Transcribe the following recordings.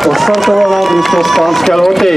Postartovala družstvo Spánské loty.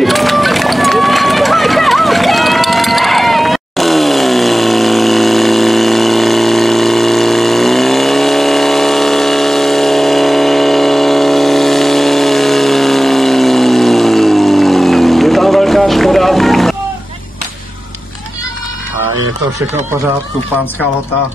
A je to všechno v pořádku. Pánská lota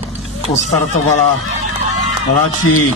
postartovala mladší